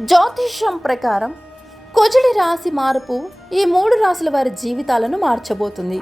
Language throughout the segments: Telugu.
జ్యోతిష్యం ప్రకారం కుజుడి రాశి మార్పు ఈ మూడు రాశుల వారి జీవితాలను మార్చబోతుంది.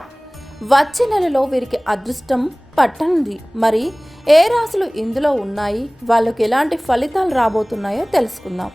వచ్చే నెలలో వీరికి అదృష్టం పట్టనుంది. మరి ఏ రాశులు ఇందులో ఉన్నాయి? వాళ్ళకి ఎలాంటి ఫలితాలు రాబోతున్నాయో తెలుసుకుందాం.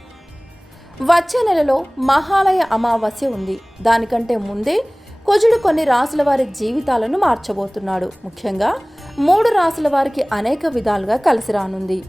వచ్చే నెలలో మహాలయ అమావాస్య ఉంది. దానికంటే ముందే కుజుడు కొన్ని రాసుల వారి జీవితాలను మార్చబోతున్నాడు. ముఖ్యంగా మూడు రాసుల వారికి అనేక విధాలుగా కలిసి రానుంది.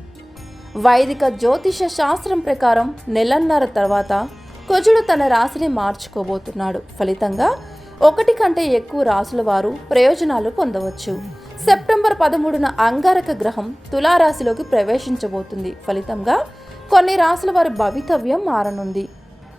వైదిక జ్యోతిష శాస్త్రం ప్రకారం నెలన్నర తర్వాత కుజుడు తన రాశిని మార్చుకోబోతున్నాడు. ఫలితంగా ఒకటి కంటే ఎక్కువ రాసుల వారు ప్రయోజనాలు పొందవచ్చు. సెప్టెంబర్ పదమూడున అంగారక గ్రహం తులారాశిలోకి ప్రవేశించబోతుంది. ఫలితంగా కొన్ని రాసుల వారి భవితవ్యం మారనుంది.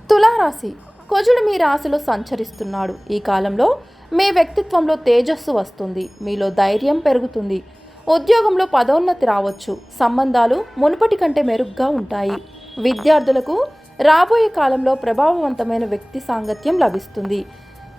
తులారాశి కుజుడు మీ రాశిలో సంచరిస్తున్నాడు. ఈ కాలంలో మీ వ్యక్తిత్వంలో తేజస్సు వస్తుంది. మీలో ధైర్యం పెరుగుతుంది. ఉద్యోగంలో పదోన్నతి రావచ్చు. సంబంధాలు మునుపటి కంటే మెరుగ్గా ఉంటాయి. విద్యార్థులకు రాబోయే కాలంలో ప్రభావవంతమైన వ్యక్తి సాంగత్యం లభిస్తుంది.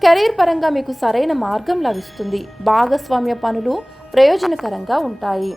కెరీర్ పరంగా మీకు సరైన మార్గం లభిస్తుంది. భాగస్వామ్య పనులు ప్రయోజనకరంగా ఉంటాయి.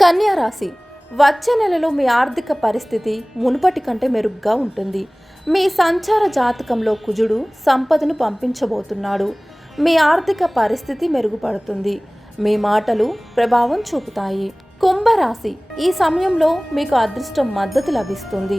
కన్యారాశి వచ్చే నెలలో మీ ఆర్థిక పరిస్థితి మునుపటి కంటే మెరుగ్గా ఉంటుంది. మీ సంచార జాతకంలో కుజుడు సంపదను పంపించబోతున్నాడు. మీ ఆర్థిక పరిస్థితి మెరుగుపడుతుంది. మీ మాటలు ప్రభావం చూపుతాయి. కుంభరాశి ఈ సమయంలో మీకు అదృష్టం మద్దతు లభిస్తుంది.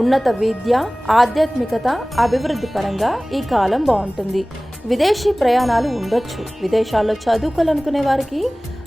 ఉన్నత విద్య ఆధ్యాత్మికత అభివృద్ధి పరంగా ఈ కాలం బాగుంటుంది. విదేశీ ప్రయాణాలు ఉండొచ్చు. విదేశాల్లో చదువుకోవాలనుకునే వారికి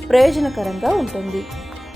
ప్రయోజనకరంగా ఉంటుంది.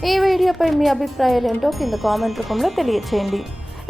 ఈ వీడియోపై మీ అభిప్రాయాలు ఏంటో కింద కామెంట్ రూపంలో తెలియచేయండి.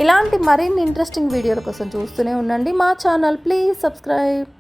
ఇలాంటి మరిన్ని ఇంట్రెస్టింగ్ వీడియోల కోసం చూస్తూనే ఉండండి. మా ఛానల్ ప్లీజ్ సబ్స్క్రైబ్.